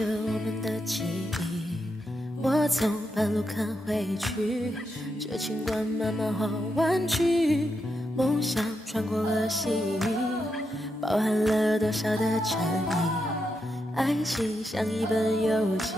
着我们的记忆，我从半路看回去，这情关慢慢好弯曲，梦想穿过了细雨，包含了多少的诚意？爱情像一本游记，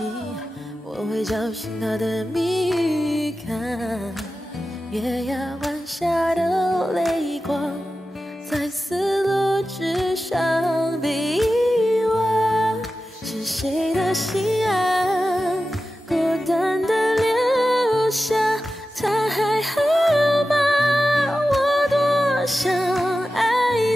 我会找寻它的谜语。看月牙湾下的泪光，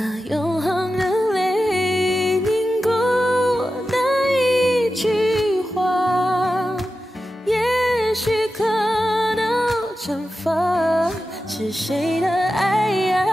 那永恒的泪凝固那一句话，也许可能蒸发。是谁的爱呀？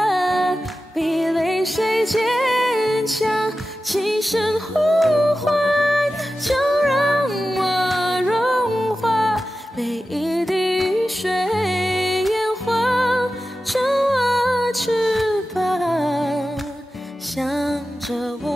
着我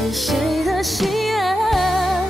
是谁的心啊？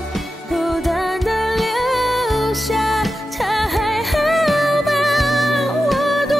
孤单的留下，他还好吗？我多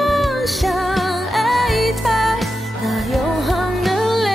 想爱他，那永恒的泪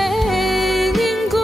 凝固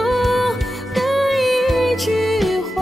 那一句话。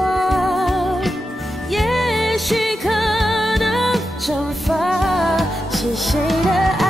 也许可能蒸发，是谁的爱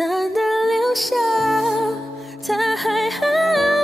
孤单的留下，他还好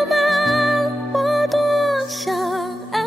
吗？我多想爱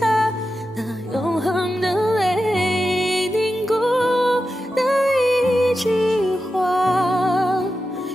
他，那永恒的泪凝固那一句话，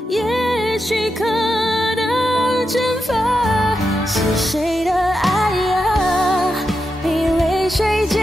也许可能蒸发。是谁的爱啊？比泪水坚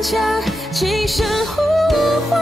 强，轻声呼唤，